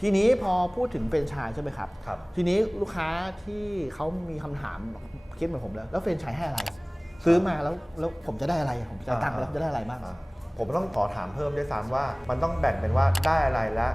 ทีนี้พอพูดถึงแฟรนไชส์ใช่ไหมครับ ครับ ทีนี้ลูกค้าที่เขามีคำถามคิดเหมือนผมแล้วแล้วแฟรนไชส์ให้อะไร ซื้อมาแล้วแล้วผมจะได้อะไร ผมจะตังค์ไปแล้วผมจะได้อะไรบ้าง อ่าผมต้องขอถามเพิ่มด้วยซ้ำว่า มันต้องแบ่งเป็นว่าได้อะไรและ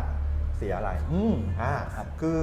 เสียอะไร อืม อ่าครับคือ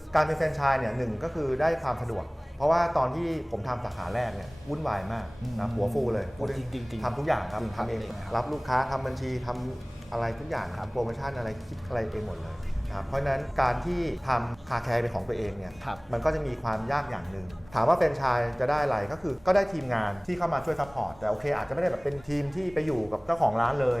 การเป็นแฟรนไชส์เนี่ยหนึ่งก็คือได้ความสะดวก เพราะว่าตอนที่ผมทำสาขาแรกเนี่ยวุ่นวายมากนะหัวฟูเลยโอ้จริงจริงจริงทำทุกอย่างครับจริงครับทำเองจริงครับรับลูกค้าทำบัญชีทำอะไรทุกอย่างทำโปรโมชั่นอะไรคิดอะไรเองหมดเลยนะ ครับเพราะฉะนั้นการที่ทำคาแคร์เป็นของตัวเองเนี่ยครับ มันก็จะมีความยากอย่างหนึ่งถามว่าแฟรนไชส์จะได้อะไรก็คือก็ได้ทีมงานที่เข้ามาช่วยซัพพอร์ตแต่โอเค อาจจะไม่ได้แบบเป็นทีมที่ไปอยู่กับเจ้าของร้านเลย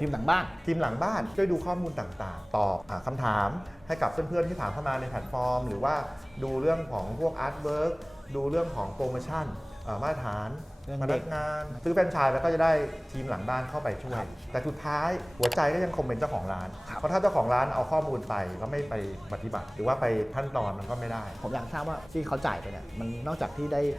ทีมหลังบ้าน ทีมหลังบ้านช่วยดูข้อมูลต่างๆ ตอบอาคำถามให้กับเพื่อนๆที่ถามเข้ามาในแพลตฟอร์ม หรือว่าดูเรื่องของพวกอาร์ตเวิร์กดูเรื่องของโปรโมชั่นเอ่อ มาตรฐานเรื่องพเด็นักกงานซื้อแฟรนไชส์แล้วก็จะได้ทีมหลังบ้านเข้าไปช่วย แต่สุดท้ายหัวใจก็ยังคงเป็นเจ้าของร้านครับเพราะถ้าเจ้าของร้านเอาข้อมูลไปแล้วไม่ไปปฏิบัติ หรือว่าไปขั้นตอนมันก็ไม่ได้ ผมอยากทราบว่าที่เขาจ่ายไปเนี่ยมันนอกจากที่ได้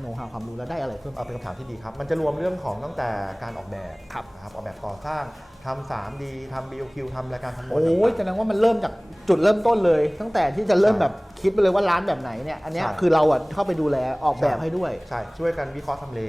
โน้ตฮาวความรู้แล้วได้อะไรเพิ่มเอาเป็นคำถามที่ดีครับ มันจะรวมเรื่องของตั้งแต่การออกแบบครับนะครับออกแบบก่อสร้างทำ 3D ทำ BOQ ทำรายการทำโอ้ยแสดงว่ามันเริ่มจากจุดเริ่มต้นเลย ตั้งแต่ที่จะเริ่มแบบ คิดไปเลยว่าร้านแบบไหนเนี่ยอันเนี้ยใช่ คือเราอะเข้าไปดูแลออกแบบให้ด้วย ใช่ ช่วยกันวิเคราะห์ทำเล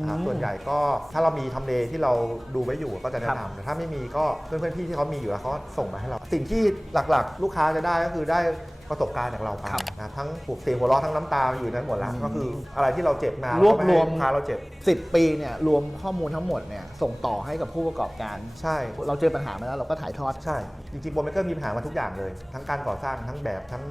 นะครับอืมส่วนใหญ่ก็ถ้าเรามีทำเลที่เราดูไว้อยู่ก็จะแนะครับ นำแต่ถ้าไม่มีก็เพื่อนๆพี่ที่เขามีอยู่แล้วเขาก็ส่งมาให้เรา สิ่งที่หลักๆ ลูกค้าจะได้ก็คือได้ ประสบการณ์จากเราไปครับนะทั้งปลูกเสียงหัวเราะทั้งน้ำตาอยู่ในนั้นหมดแล้วอืมก็คืออะไรที่เราเจ็บมารวบรวมเาก็ไให้ลูกค้าเราเจ็บ 10 ปีเนี่ยรวมข้อมูลทั้งหมดเนี่ยส่งต่อให้กับผู้ประกอบการ ใช่ เราเจอปัญหามาแล้วเราก็ถ่ายทอด ใช่ จริงๆโปรเมเกอร์มีปัญหามาทุกอย่างเลย ทั้งการก่อสร้างทั้งแบบทั้ง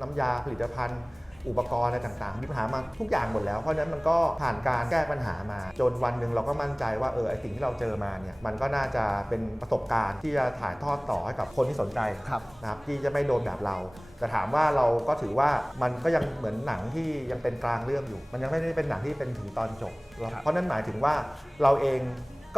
น้ำยาผลิตภัณฑ์ อุปกรณ์อะไรต่างๆมีปัญหามาทุกอย่างหมดแล้วเพราะฉะนั้นมันก็ผ่านการแก้ปัญหามา จนวันหนึ่งเราก็มั่นใจว่าเออไอสิ่งที่เราเจอมาเนี่ยมันก็น่าจะเป็นประสบการณ์ที่จะถ่ายทอดต่อให้กับคนที่สนใจครับ นะครับที่จะไม่โดนแบบเรา แต่ถามว่าเราก็ถือว่ามันก็ยังเหมือนหนังที่ยังเป็นกลางเรื่องอยู่ มันยังไม่ได้เป็นหนังที่เป็นถึงตอนจบ ครับ เพราะนั่นหมายถึงว่าเราเอง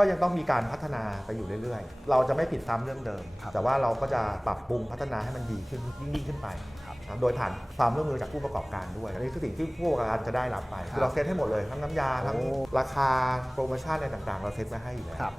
ก็ยังต้องมีการพัฒนาไปอยู่เรื่อยๆ เราจะไม่ผิดซ้ำเรื่องเดิม ครับแต่ว่าเราก็จะปรับปรุงพัฒนาให้มันดีขึ้นยิ่งยิ่งขึ้นไปครับนะครับโดยผ่านความร่วมมือจากผู้ประกอบการด้วยอันนี้คือสิ่งที่ผู้ประกอบการจะได้รับไปครับคือเราเซตให้หมดเลยทั้งน้ำยาทั้งโอ้ ราคาโปรโมชั่นอะไรต่างๆ เราเซตไว้ให้อยู่แล้ว ครับ